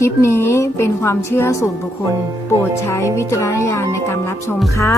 คลิปนี้เป็นความเชื่อส่วนบุคคล โปรดใช้วิจารณญาณในการรับชมค่ะ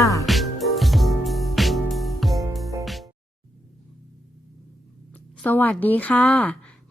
สวัสดีค่ะ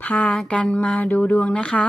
พากันมาดูดวงนะคะ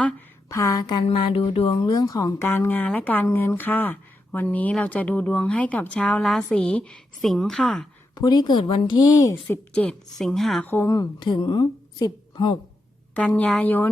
พากันมาดูดวงเรื่องของการงานและการเงินค่ะ วันนี้เราจะดูดวงให้กับชาวราศีสิงค์ค่ะ ผู้ที่เกิดวันที่ 17 สิงหาคมถึง 16 กันยายน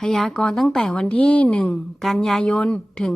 พยากรณ์ตั้งแต่วันที่ 1 กันยายนถึง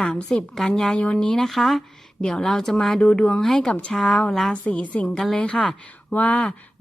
30 กันยายนนี้นะคะ เดี๋ยวเราจะมาดูดวงให้กับชาวราศีสิงห์กันเลยค่ะ ว่า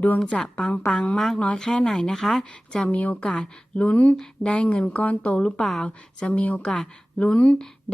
ดวงจะปังๆมากน้อยแค่ไหนนะคะ จะมีโอกาสลุ้นได้เงินก้อนโตหรือเปล่า จะมีโอกาสลุ้น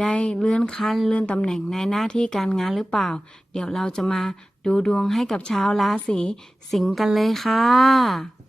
ได้เลื่อนขั้นเลื่อนตำแหน่งในหน้าที่การงานหรือเปล่า เดี๋ยวเราจะมาดูดวงให้กับชาวราศีสิงห์กันเลยค่ะ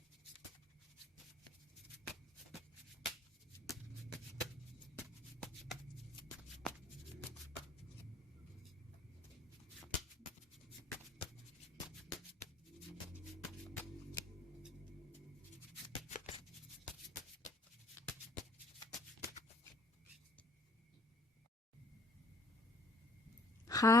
ค่ะ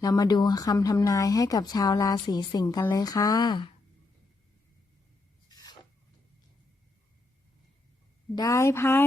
เรามาดูคำทำนายให้กับชาวราศีสิงห์กันเลยค่ะ ได้ไพ่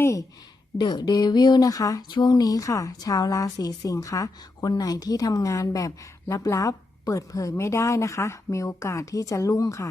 เดอะเดวิลนะคะ ช่วงนี้ค่ะ ชาวราศีสิงห์คะคนไหนที่ทำงานแบบลับๆ เปิดเผยไม่ได้นะคะ มีโอกาสที่จะรุ่งค่ะ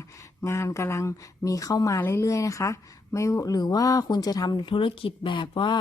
งานกำลังมีเข้ามาเรื่อยๆนะคะ ไม่หรือว่าคุณจะทำธุรกิจแบบว่า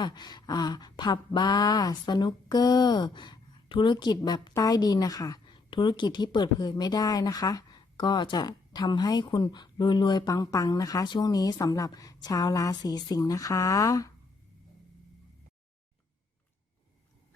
อ่าผับบาร์สนุกเกอร์ ธุรกิจแบบใต้ดินนะคะ ธุรกิจที่เปิดเผยไม่ได้นะคะ ก็จะทำให้คุณรวยๆ ปังๆ นะคะ ช่วงนี้สำหรับชาวราศีสิงห์นะคะ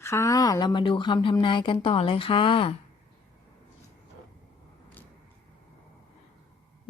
ค่ะ เรามาดูคำทำนายกันต่อเลยค่ะ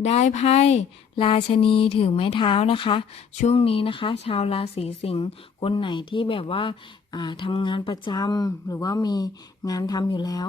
ได้ไพ่ราชนีถือไม้เท้านะคะ ช่วงนี้นะคะ ชาวราศีสิงห์คนไหนที่แบบว่าทำงานประจำหรือว่ามีงานทำอยู่แล้ว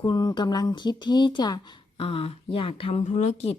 คุณกำลังคิดที่จะออยากทำธุรกิจ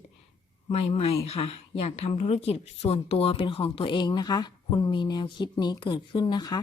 ใหม่ ๆ ค่ะ อยากทำธุรกิจส่วนตัวเป็นของตัวเองนะคะ คุณมีแนวคิดนี้เกิดขึ้นนะคะ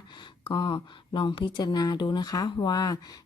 ก็ลองพิจารณาดูนะคะว่า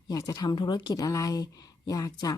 อยากจะทำธุรกิจอะไร อยากจะ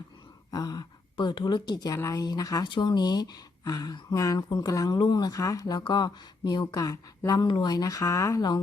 เปิดธุรกิจอะไรนะคะ ช่วงนี้งานคุณกำลังรุ่งนะคะ แล้วก็มีโอกาสร่ำรวยนะคะ ลอง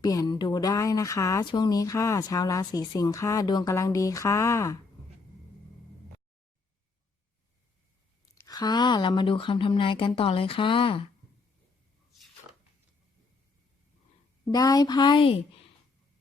เปลี่ยนดูได้นะคะ ช่วงนี้ค่ะ ชาวราศีสิงค์ค่ะดวงกำลังดีค่ะ ค่ะ เรามาดูคำทำนายกันต่อเลยค่ะ ได้ไพ่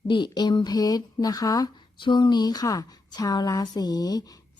ดิเอ็มเพชนะคะ ช่วงนี้ค่ะ ชาวราศี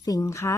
สิงห์คะ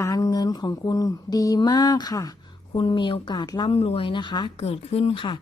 การเงินของคุณดีมากค่ะ คุณมีโอกาสร่ำรวยนะคะ เกิดขึ้นค่ะ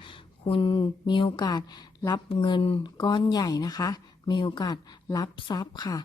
คุณมีโอกาสรับเงินก้อนใหญ่นะคะ มีโอกาสรับทรัพย์ค่ะ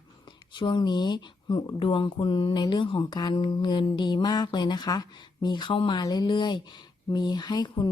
ช่วงนี้หุดวงคุณในเรื่องของการเงินดีมากเลยนะคะ มีเข้ามาเรื่อยๆ มีให้คุณ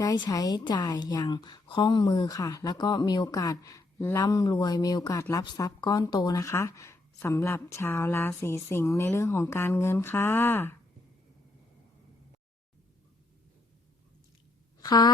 ได้ใช้จ่ายอย่างคล่องมือค่ะ แล้วก็มีโอกาสร่ำรวย มีโอกาสรับทรัพย์ก้อนโตนะคะ สำหรับชาวราศีสิงห์ในเรื่องของการเงินค่ะ ค่ะ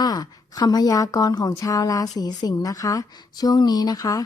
คำพยากรณ์ของชาวราศีสิงห์นะคะ ช่วงนี้นะคะ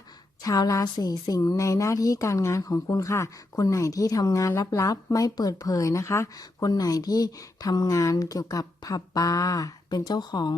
ชาวราศีสิงห์ในหน้าที่การงานของคุณค่ะ คนไหนที่ทำงานลับๆ ไม่เปิดเผยนะคะ คนไหนที่ทำงานเกี่ยวกับผับบาร์เป็นเจ้าของ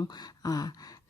อ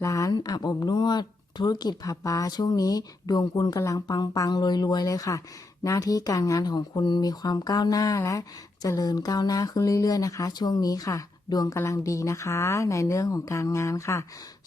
ร้านอาบอบนวด ธุรกิจผับบาร์ช่วงนี้ดวงคุณกำลังปังๆรวยๆเลยค่ะ หน้าที่การงานของคุณมีความก้าวหน้าและเจริญก้าวหน้าขึ้นเรื่อย ๆ นะคะ ช่วงนี้ค่ะ ดวงกำลังดีนะคะ ในเรื่องของการงานค่ะ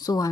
ส่วน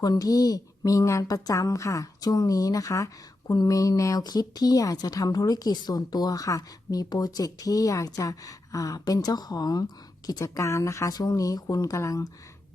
คนที่มีงานประจำค่ะ ช่วงนี้นะคะ คุณมีแนวคิดที่อยากจะทำธุรกิจส่วนตัวค่ะ มีโปรเจกต์ที่อยากจะเป็นเจ้าของกิจการนะคะ ช่วงนี้คุณกำลัง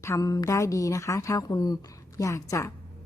ทำได้ดีนะคะ ถ้าคุณอยากจะ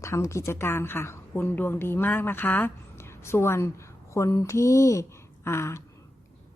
ทำกิจการค่ะ คุณดวงดีมากนะคะ ส่วนคนที่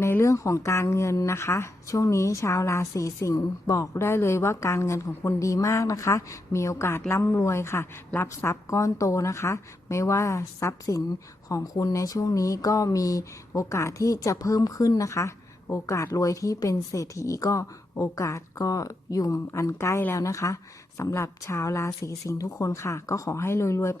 ในเรื่องของการเงินนะคะ ช่วงนี้ชาวราศีสิงห์บอกได้เลยว่าการเงินของคุณดีมากนะคะ มีโอกาสร่ำรวยค่ะ รับทรัพย์ก้อนโตนะคะ ไม่ว่าทรัพย์สินของคุณในช่วงนี้ก็มีโอกาสที่จะเพิ่มขึ้นนะคะ โอกาสรวยที่เป็นเศรษฐีก็โอกาสก็อยู่อันใกล้แล้วนะคะสำหรับชาวราศีสิงห์ทุกคนค่ะ ก็ขอให้รวยๆ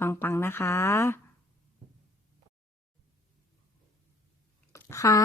ปังๆนะคะ ค่ะ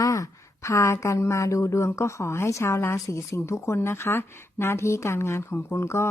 พากันมาดูดวงก็ขอให้ชาวราศีสิงห์ทุกคนนะคะ หน้าที่การงานของคุณก็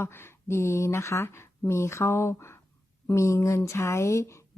ดีนะคะ มีเข้ามีเงินใช้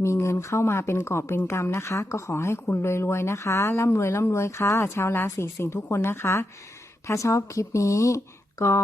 มีเงินเข้ามาเป็นกอบเป็นกำนะคะ ก็ขอให้คุณรวยๆนะคะร่ำรวยร่ำรวยค่ะ ชาวราศีสิงห์ทุกคนนะคะ ถ้าชอบคลิปนี้ก็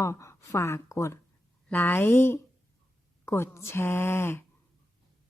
ฝากกดไลค์กดแชร์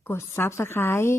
กด Subscribe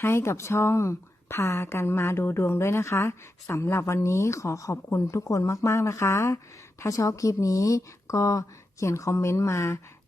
ให้กับช่องพากันมาดูดวงด้วยนะคะสำหรับวันนี้ขอขอบคุณทุกคนมาก ๆ นะคะ ถ้าชอบคลิปนี้ก็เขียนคอมเมนต์มา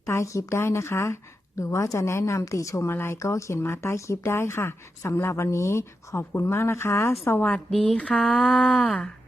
ใต้คลิปได้นะคะ หรือว่าจะแนะนำติชมอะไรก็เขียนมาใต้คลิปได้ค่ะสำหรับวันนี้ขอบคุณมากนะคะ สวัสดีค่ะ